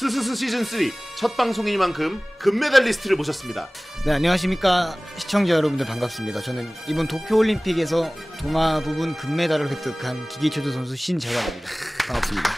스스스 시즌 3 첫 방송이니만큼 금메달리스트를 모셨습니다. 네 안녕하십니까 시청자 여러분들 반갑습니다. 저는 이번 도쿄올림픽에서 도마 부분 금메달을 획득한 기계체조 선수 신재환입니다. 반갑습니다.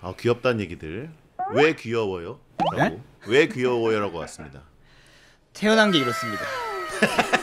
아 귀엽다는 얘기들 왜 귀여워요? 라고 네? 왜 귀여워요라고 왔습니다. 태어난 게 이렇습니다.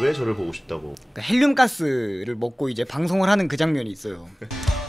왜 저를 보고 싶다고? 그러니까 헬륨 가스를 먹고 이제 방송을 하는 그 장면이 있어요.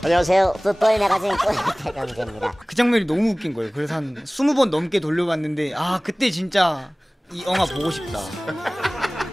안녕하세요. 풋볼 매거진 꿀태경제입니다. 그 장면이 너무 웃긴 거예요. 그래서 한 20번 넘게 돌려봤는데 아 그때 진짜 이 영화 보고 싶다.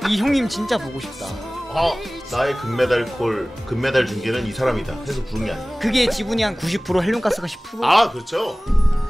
이 형님 진짜 보고 싶다. 아 나의 금메달 콜 금메달 중계는 이 사람이다 해서 부른 게 아니에요. 그게 지분이 한 90% 헬륨 가스가 10%아 그렇죠.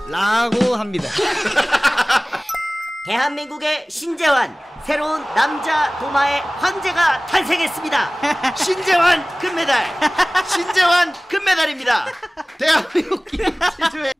라고 합니다. 대한민국의 신재환 새로운 남자 도마의 황제가 탄생했습니다. 신재환 금메달. 신재환 금메달입니다. 대한민국 최초의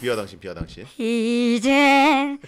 비와 당신 비와 당신. 이젠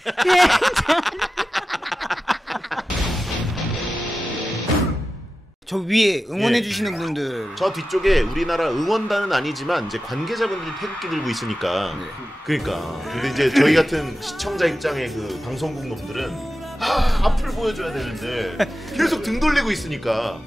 저 위에 응원해 예. 주시는 분들 저 뒤쪽에 우리나라 응원단은 아니지만 이제 관계자분들이 태극기 들고 있으니까 네. 그러니까 근데 이제 저희 같은 시청자 입장의 그 방송국 놈들은 아, 앞을 보여줘야 되는데. 계속 등 돌리고 있으니까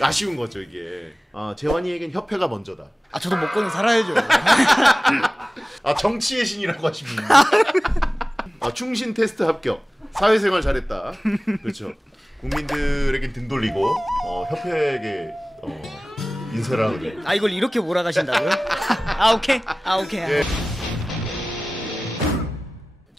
아쉬운 거죠 이게. 아 재환이에겐 협회가 먼저다. 아 저도 먹고는 살아야죠. 아 정치의 신이라고 하시면 아 충신 테스트 합격. 사회생활 잘했다. 그렇죠. 국민들에겐 등 돌리고 어, 협회에게 어, 인사를 하거든 아 이걸 이렇게 몰아가신다고요? 아 오케이. 아 오케이. 예.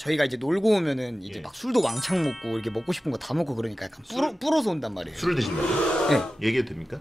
저희가 이제 놀고 오면은 이제 예. 막 술도 왕창 먹고 이렇게 먹고 싶은 거 다 먹고 그러니까 약간 불어, 불어서 온단 말이에요. 술을 드신다고? 네. 얘기해도 됩니까?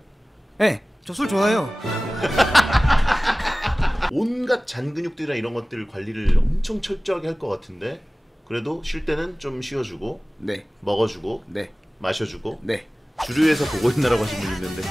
네, 저 술 좋아해요. 온갖 잔근육들이나 이런 것들 관리를 엄청 철저하게 할 것 같은데 그래도 쉴 때는 좀 쉬어주고 네, 먹어주고 네, 마셔주고 네. 주류에서 보고 있나라고 하신 분 있는데.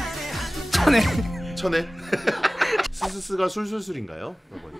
천에. 천에 스스스가 술술술인가요? 여러분?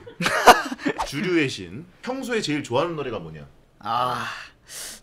주류의 신 평소에 제일 좋아하는 노래가 뭐냐? 아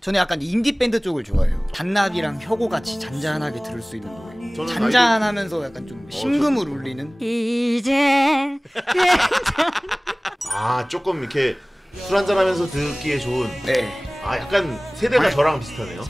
저는 약간 인디 밴드 쪽을 좋아해요 단나비랑 혁오 같이 잔잔하게 들을 수 있는 노래 저는 잔잔하면서 약간 좀 심금을 울리는 이젠 아 조금 이렇게 술 한잔 하면서 듣기에 좋은 네 아 약간 세대가 저랑 비슷하네요.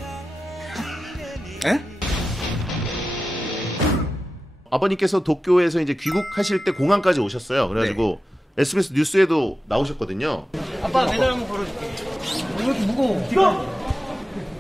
에? 아버님께서 도쿄에서 이제 귀국하실 때 공항까지 오셨어요. 그래가지고 SBS 뉴스에도 나오셨거든요. 아빠 메달 한번 걸어줄게. 왜 이렇게 무거워.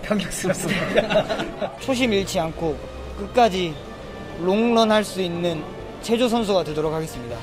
변격스럽습니다. 초심 잃지 않고 끝까지 롱런 할 수 있는 체조 선수가 되도록 하겠습니다.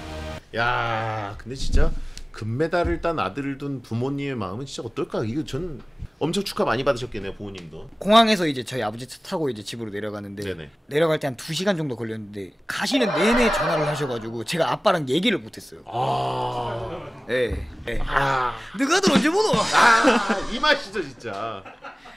야, 근데 진짜 금메달을 딴 아들을 둔 부모님의 마음은 진짜 어떨까? 이거 전 엄청 축하 많이 받으셨겠네요, 부모님도. 공항에서 이제 저희 아버지 차 타고 이제 집으로 내려가는데 네네. 내려갈 때한 2시간 정도 걸렸는데 가시는 내내 전화를 하셔가지고 제가 아빠랑 얘기를 못했어요 아, 예, 예. 아, 너가들 언제 보노? 아, 이 맛이죠, 진짜.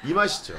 이 맛이죠.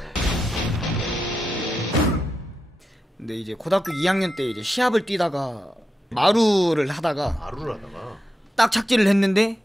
근데 이제 고등학교 2학년 때 이제 시합을 뛰다가 마루를 하다가 마루를 하다가 딱 착지를 했는데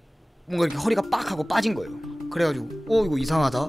뭔가 이렇게 허리가 빡 하고 빠진 거예요. 그래가지고 어 이거 이상하다.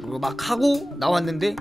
그리고 막 하고 나왔는데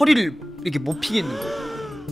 허리를 이렇게 못 피겠는 거예요.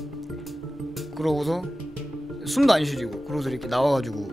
그러고서 숨도 안 쉬지고 그러고서 이렇게 나와가지고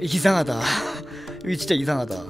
이상하다. 이게 진짜 이상하다.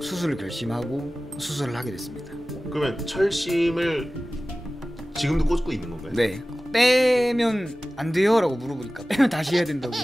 수술을 결심하고 수술을 하게 됐습니다. 그러면 철심을 지금도 꽂고 있는 건가요? 네. 빼면 안 돼요 라고 물어보니까 빼면 다시 해야 된다고.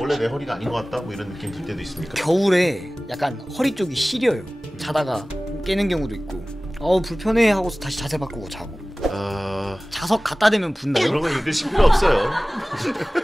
원래 내 허리가 아닌 것 같다? 뭐 이런 느낌 들 때도 있습니까? 겨울에 약간 허리 쪽이 시려요. 자다가 깨는 경우도 있고. 어 불편해 하고서 다시 자세 바꾸고 자고. 아, 자석 갖다 대면 붙나요? 그런 거 읽으실 필요 없어요.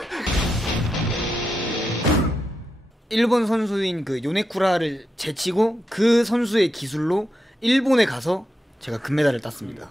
일본 선수인 그 요네쿠라를 제치고 그 선수의 기술로 일본에 가서 제가 금메달을 땄습니다.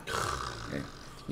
네.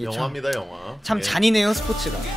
참, 영화입니다, 영화. 참 예. 잔인해요 스포츠가.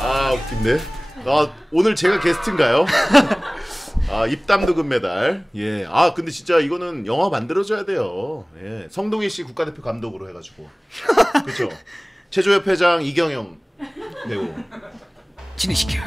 아 웃긴데. 아 오늘 제가 게스트인가요? 아 입담도 금메달. 예. 아 근데 진짜 이거는 영화 만들어줘야 돼요. 예. 성동희 씨 국가대표 감독으로 해가지고. 그렇죠. 체조협 회장 이경영 배우. 진행시켜.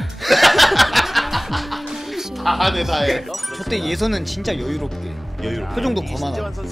다하네 다해. 저때 예선은 진짜 여유롭게 여유롭게. 표정도 거만하고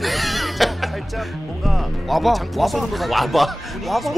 살짝 뭔가 와봐, 와봐. 와봐. 와봐.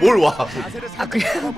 뭘 와? 아, 그냥-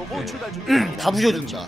준비합니다. 다 부셔준다.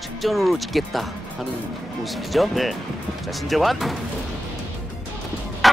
직전으로 찍겠다 하는 모습이죠. 네. 자 신재환.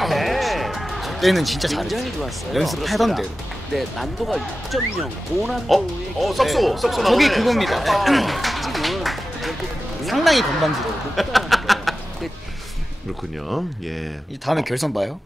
네. 그때는 진짜 잘했어. 굉장히 좋았어요. 연습하던 대로. 네, 난도가 6.0 어? 고난도의 어 썩소 썩소 나오네. 저게 그겁니다. 지금은 상당히 건방지고. 그렇군요. 예. 이 다음에 결선 봐요.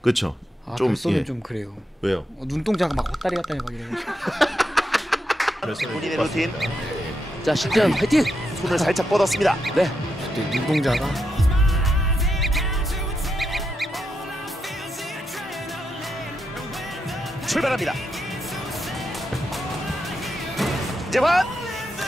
그렇죠. 아, 좀 결선은 예. 좀 그래요. 왜요? 어, 눈동자가 막 왔다리 갔다리 막 이래. 결선은 본인의 못 루틴 자 신재현 화이팅! 손을 살짝 뻗었습니다. 네, 그때 눈동자가 출발합니다. 재환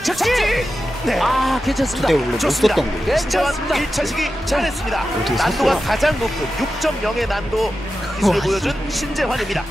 착지. 네. 아 괜찮습니다. 그때 원래 못 좋습니다. 썼던 거예요. 네, 신재환 좋습니다. 1차 시기 잘했습니다. 어떻게 난도가? 가장 높은 6.0의 난도 기술을 보여준 신재환입니다.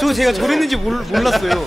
저 제가 저랬는지 몰, 몰랐어요.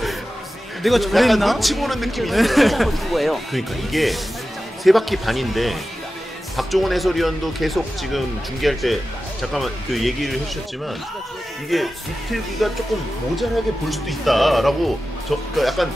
내가 약간 저랬나? 눈치 보는 느낌이 있어요. 준 거예요. 그러니까 이게 세 바퀴 반인데 박종원 해설위원도 계속 지금 중계할 때 잠깐만 그 얘기를 해주셨지만 이게 비틀기가 조금 모자라게 볼 수도 있다라고 저 그러니까 약간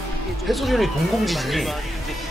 해설위원이 동공지진이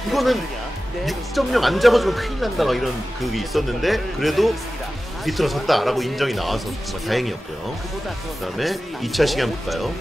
이거는 6.0 안 잡아주면 큰일 난다 막 이런 그게 있었는데 그래도 비틀어졌다라고 인정이 나와서 정말 다행이었고요. 그 다음에 2차 시간 볼까요?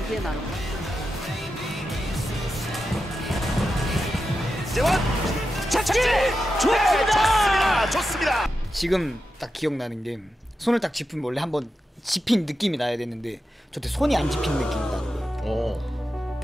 좋습니다. 좋습니다. 좋습니다. 지금 딱 기억나는 게 손을 딱 짚으면 원래 한번 짚힌 느낌이 나야 되는데 저때 손이 안 짚힌 느낌이 나는 거예요. 어.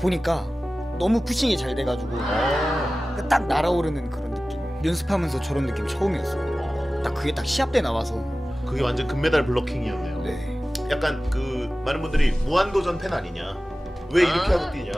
보니까 너무 푸싱이 잘 돼가지고 아. 딱 날아오르는 그런 느낌. 연습하면서 저런 느낌 처음이었어요. 딱 그게 딱 시합 때 나와서 그게 완전 금메달 블러킹이었네요. 네. 약간 그 많은 분들이 무한도전 팬 아니냐 왜 이렇게 하고 뛰냐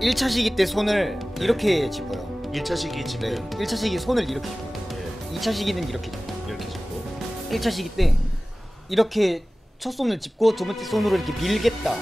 1차 시기 때 손을 이렇게 짚어요. 1차 시기 네. 지금 1차 시기 손을 이렇게 짚어요. 예, 2차 시기는 이렇게 짚어요. 이렇게 짚고 1차 시기 때 이렇게 첫 손을 짚고 두 번째 손으로 이렇게 밀겠다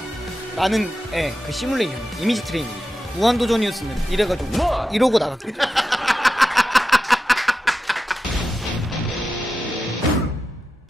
라는 예, 그 시뮬레이션 이미지 트레이닝 무한도전이었으면 이래가지고 이러고 나갔겠죠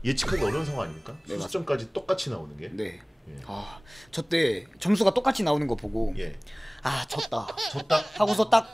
예측하기 어려운 상황 아닙니까? 네, 수점까지 똑같이 나오는 게 네. 예. 아, 저 때 점수가 똑같이 나오는 거 보고 예. 아 졌다 졌다? 하고서 딱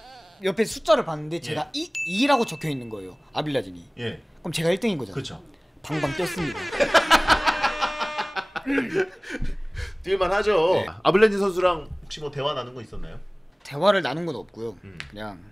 옆에 숫자를 봤는데 제가 이 2라고 적혀 있는 거예요 아블랴진이 예 그럼 제가 1등인 거잖아요 그렇죠 방방 뛰었습니다 뛸만 하죠 네. 아블랴진 선수랑 혹시 뭐 대화 나눈 거 있었나요? 대화를 나눈 건 없고요 음. 그냥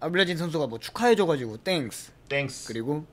아블랴진 선수가 뭐 축하해줘가지고 thanks thanks 그리고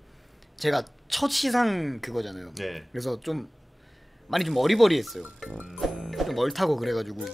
제가 첫 시상 그거잖아요. 네. 그래서 좀 많이 좀 어리버리했어요. 음, 좀 얼타고 그래가지고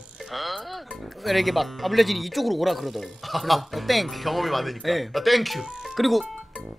이렇게 막 아블랴진이 이쪽으로 오라 그러더라고. 그래서 어, thank you. 경험이 많으니까 네. 아 thank you 그리고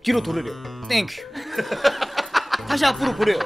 뒤로 돌으래요. Thank you. 다시 앞으로 보래요.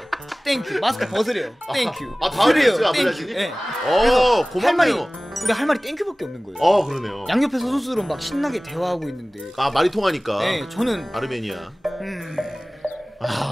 Thank you. 마스크 벗으래요. Thank you. 아, 다음에 그래요. Thank you. 예. 어 할 말이 고맙네요 근데 할 말이 thank you밖에 없는 거예요. 어 그러네요 양옆에 선수들은 막 신나게 대화하고 있는데 아 말이 통하니까 네, 저는 아르메니아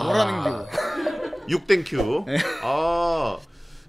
뭐라는 게 6땡큐. 네. 아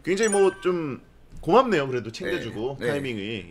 굉장히 뭐 좀 고맙네요. 그래도 챙겨주고 네. 네. 타이밍이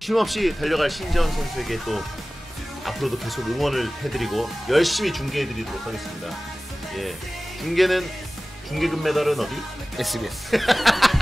힘없이 달려갈 신재원 선수에게 또 앞으로도 계속 응원을 해드리고 열심히 중계해드리도록 하겠습니다. 예, 중계는 중계 금메달은 어디? SBS.